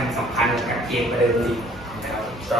มันสำคัญกับเกมประเดิมลีกนะครับก็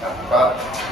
ครับก็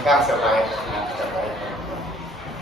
ข้างเซอร์ไพรส์นะเซอร์ไพรส์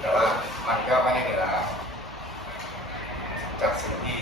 แต่ว่ามันก็ไม่ได้เหนือจากสิ่งที่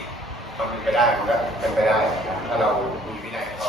มันเป็นไปได้มันก็เป็นไปได้นะถ้าเรามีวินัยพอ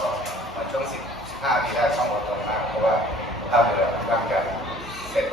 มันช่วงสิบสิบห้าทีได้ต้องอดทนมากเพราะว่าถ้าเรือร่างกายเสร็จ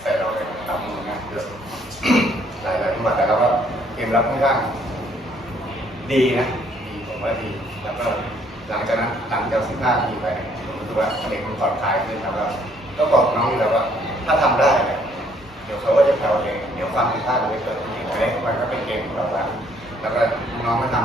ใส่เราเลยทำงานเยอะหลายหลายจังหวัดแต่เราก็เกมรับค่อนข้างดีนะดีผมว่าดีแล้วก็ หลังจากนั้นหลังจาก15ทีไปผมรู้สึกว่าเด็กมันผ่อนคลายขึ้นแล้วก็ก็บอกน้องอยู่แล้วว่า ถ้าทำได้เนี่ยเดี๋ยวเขาก็จะแผ่วเองเดี๋ยวความผิดพลาดมันจะเกิดขึ้นแต่เด็กมันก็เป็นเกมของเราแล้วแล้วก็น้องก็ท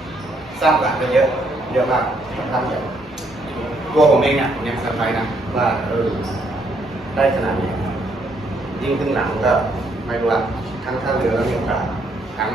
ำสร้างสรรค์ได้เยอะเยอะมากค่อนข้างตัวผมเองเนี่ยผมยังเซอร์ไพรส์นะว่าเออได้ขนาดนี้ยิ่งขึ้นหลังก็ไม่รู้ว่าทั้งท่าเรือก็มีโอกาส ทั้ง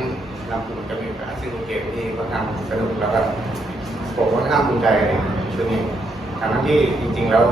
ลำพูนก็มีกาสซึ่งเป็นเกมที่ค่อนข้างสนุกแล้วก็ผมค่อนข้างภูมิใจในชุดนี้ทั้งที่จริง ๆ แล้ว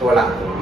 ตัวหลักผม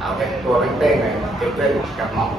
เอาแค่ตัวเป้งๆเลยเก็บเล่นกับหมอก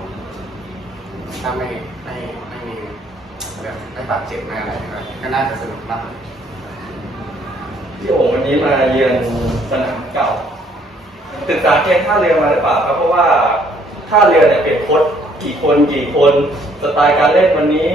ถ้าไม่ไม่ไม่มีแบบไม่บาดเจ็บไม่อะไรก็ก็น่าจะสนุกมากพี่โอ๋วันนี้มาเยือนสนามเก่าศึกษาเกมท่าเรือมาหรือเปล่าครับเพราะว่าท่าเรือเนี่ยเปลี่ยนโค้ช กี่คนกี่คนสไตล์การเล่นวันนี้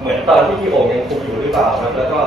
เหมือนตอนที่พี่โอ๋ยังคุมอยู่หรือเปล่าครับแล้วก็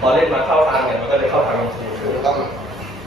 พอเล่นมาเข้าทางเนี่ยมันก็เลยเข้าทางทีมคือต้อง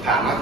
ถามว่า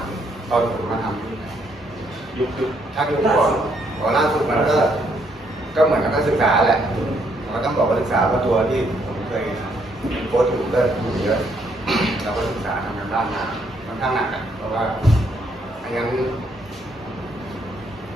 ตอนผมมาทำยุคยุคถ้ายุคก่อนก่อนล่าสุดมันก็ก็เหมือนกับนักศึกษาแหละเราก็ต้องบอกว่าศึกษาเพราะตัวที่ผมเคยเป็นโค้ชอยู่ก็อยู่เยอะเราก็ศึกษาทำงานบ้านมาค่อนข้างหนักอะเพราะว่าไม่งั้น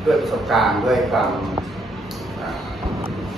ด้วยประสบการณ์ด้วยความ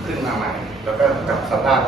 ขึ้นมาใหม่แล้วก็กับสภาพ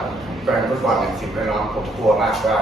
แฟนฟุตบอลอย่งสิ่งแวดล้อมผมกลัวมากว่า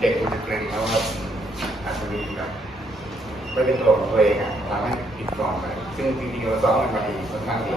เด็กมันจะเกรงแล้วว่าอาจจะมีแบบไม่เป็นตัวของตัวเองอะทำให้ผิดฟอร์มไปซึ่งจริงๆเราซ้อมกันมาดีค่อนข้างดี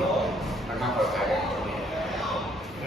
ค่อนข้างพอใจกัน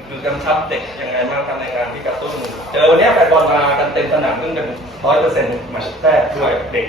คือกำชับเด็กยังไงบ้างครับในการที่กระตุ้นเจอวันเนี้ยแฟนบอลมากันเต็มสนามซึ่งเป็นร้อยเปอร์เซ็นต์มือนแท้ด้วยเด็ก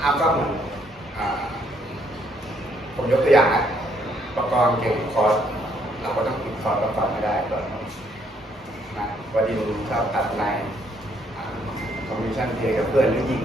อาก็เหมือนผมยกตัวอย่างนะประกอบเก่งคอร์ส เราก็ต้องติดคอร์สประกอบไม่ได้ก่อนนะวดินชอบตัดในคอมมิชชั่นเพกับเพื่อนหรือยิง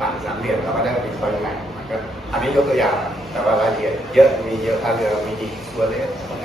ปั่นสามเหลี่ยมเราก็ได้ติดคอยังไงมันก็อันนี้ยกตัวอย่างแต่ว่ารายละเอียดเยอะมีเยอะท่าเรือมีดีตัวเล็กต้อง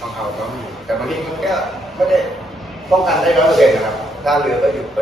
ต้องเอาต้องแต่วันนี้มันก็ไม่ได้ป้องกันได้ร้อยเปอร์เซ็นต์นะครับท่าเรือก็หยุดไป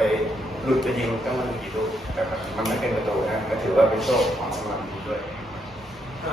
หลุดไปยิงต้องมันกี่ลูกแต่มันไม่เป็นประตูนะก็ถือว่าเป็นโชคของสมาธิด้วย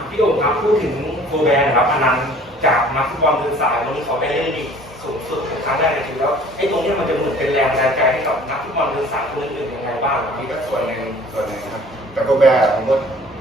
พี่โอ๋ครับพูดถึงโฟแบนครับอนันต์ จากนักฟุตบอลมือสายวันนี้เขาได้เล่นลีกสูงสุดเป็นครั้งแรกในชีวิตแล้วไอ้ตรงนี้มันจะเหมือนเป็นแรงบันดาลใจให้กับนักฟุตบอลมือสายคนอื่นยังไงบ้างครับนี่พี่ก็ส่วนหนึ่งส่วนหนึ่งครับแต่ก็แบบผมก็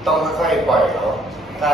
ต้องค่อยๆปล่อยเขาถ้า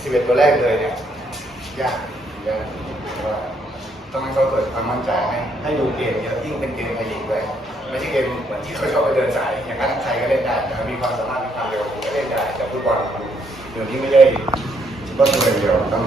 สิบเอ็ดตัวแรกเลยเนี่ยยากยากว่าต้องให้เขาเกิดความมั่นใจให้ให้ดูเกมเยอะยิ่งเป็นเกมไทยลีกด้วยไม่ใช่เกมเหมือนที่เขาชอบไปเดินสาย อย่างนั้นใครก็เล่นได้แต่มีความสามารถมีความเร็วก็เล่นได้แต่ฟุตบอลเดี๋ยวนี้ไม่ได้ เฉพาะตัวเดียวต้อง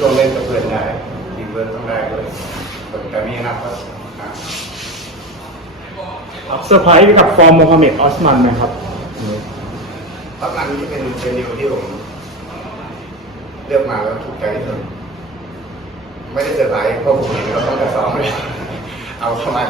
ร่วมเล่นกับเพื่อนได้ทีมเพื่อนต้องได้ด้วยแต่มีนะครับนะเซอร์ไพรส์กับฟอร์มโมฮัมเหม็ดออสมันนะครับตอนนั้นที่เป็นเป็นดิวที่ผมเลือกมาแล้วถูกใจที่สุดไม่ได้เซอร์ไพรส์เพราะผมเห็นเขาต้องกระซ้อมเลยเอาเข้ามา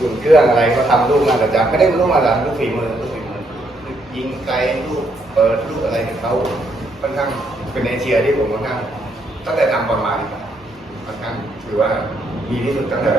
อุ่นเครื่องอะไรก็ทำลูกมาแต่จะไม่ได้ลูกมาแต่ลูกฝีมือลูกฝีมือ ยิงไกลลูกเปิดลูกอะไรเนี่ยเขาค่อนข้างเป็นเอเชียที่ผมค่อนข้างตั้งแต่ทำบอลมาดีกว่าค่อนข้างถือว่าดีที่สุดตั้งแต่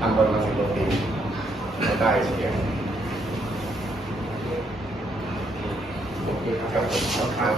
ทำบอลมาสิบกว่าปีได้เอเชียครับคุณครับ